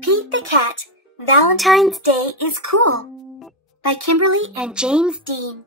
Pete the Cat, Valentine's Day is Cool by Kimberly and James Dean.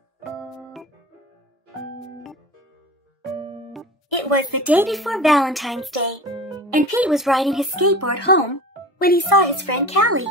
It was the day before Valentine's Day, and Pete was riding his skateboard home when he saw his friend Callie.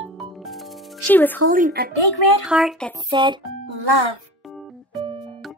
She was holding a big red heart that said, Love.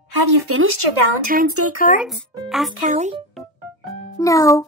Have you finished your Valentine's Day cards? asked Callie. No,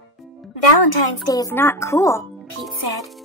Valentine's Day is not cool, Pete said.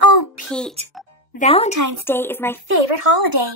Oh, Pete, Valentine's Day is my favorite holiday.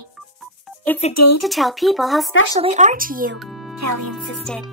It's a day to tell people how special they are to you, Callie insisted.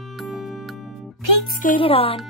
Pete skated on,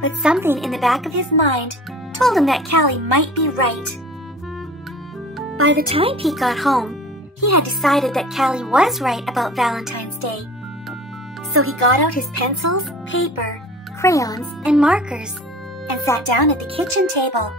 but something in the back of his mind told him that Callie might be right. By the time Pete got home, he had decided that Callie was right about Valentine's Day. So he got out his pencils, paper, crayons, and markers and sat down at the kitchen table.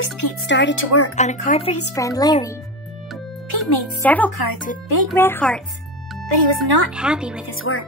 First, Pete started to work on a card for his friend Larry. Pete made several cards with big red hearts, but he was not happy with his work.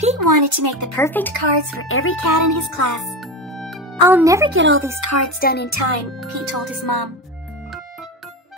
Pete wanted to make the perfect cards for every cat in his class. I'll never get all these cards done in time, Pete told his mom.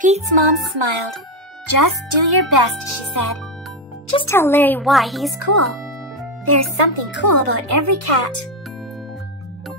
Pete's mom smiled. Just do your best, she said. Just tell Larry why he is cool. There's something cool about every cat.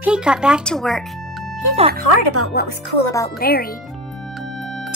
Pete got back to work. He thought hard about what was cool about Larry.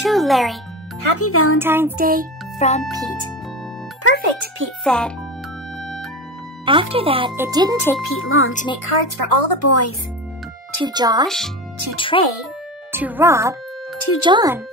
To Larry, Happy Valentine's Day from Pete. Perfect, Pete said. After that, it didn't take Pete long to make cards for all the boys. To Josh, to Trey, to Rob, to John.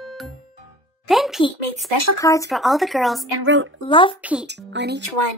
Then Pete made special cards for all the girls and wrote Love Pete on each one.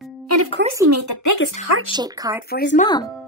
And of course he made the biggest heart-shaped card for his mom.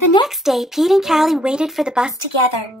The next day, Pete and Callie waited for the bus together.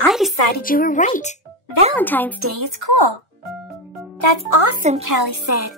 I decided you were right. Valentine's Day is cool. That's awesome, Callie said.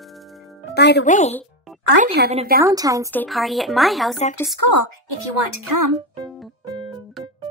By the way, I'm having a Valentine's Day party at my house after school, if you want to come.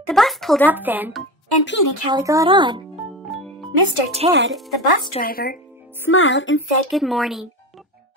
The bus pulled up then, and Pete and Callie got on. Mr. Ted, the bus driver, smiled and said good morning.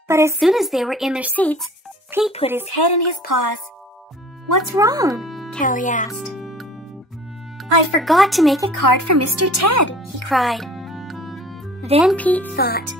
But as soon as they were in their seats, Pete put his head in his paws. What's wrong? Callie asked. I forgot to make a card for Mr. Ted, he cried. Then Pete thought,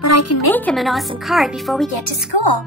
but I can make him an awesome card before we get to school.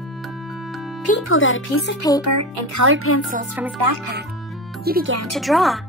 Pete pulled out a piece of paper and colored pencils from his backpack. He began to draw.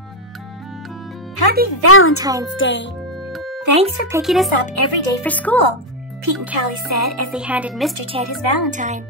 Happy Valentine's Day! Thanks for picking us up every day for school, Pete and Callie said as they handed Mr. Ted his valentine.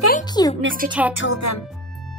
Thank you, Mr. Ted told them.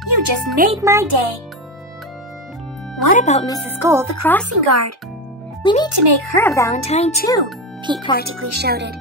You just made my day. What about Mrs. Gold, the crossing guard? We need to make her a valentine too, Pete practically shouted.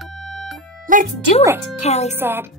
Let's do it, Callie said.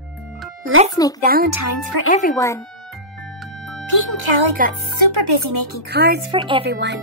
Let's make valentines for everyone. Pete and Callie got super busy making cards for everyone.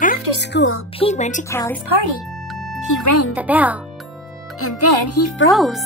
After school, Pete went to Callie's party. He rang the bell. And then he froze.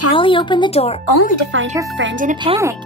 Callie opened the door only to find her friend in a panic.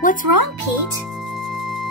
What's wrong, Pete?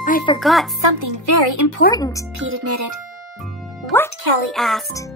I forgot something very important, Pete admitted. What? Callie asked.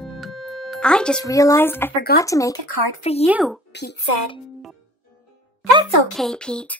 I just realized I forgot to make a card for you, Pete said. That's okay, Pete.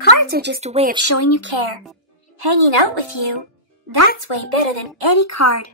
Cards are just a way of showing you care. Hanging out with you, that's way better than any card.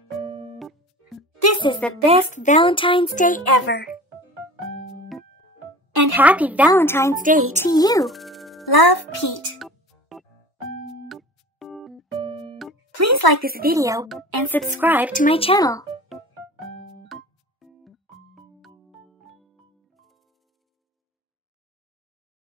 This is the best Valentine's Day ever. And happy Valentine's Day to you. Love, Pete. Please like this video and subscribe to my channel.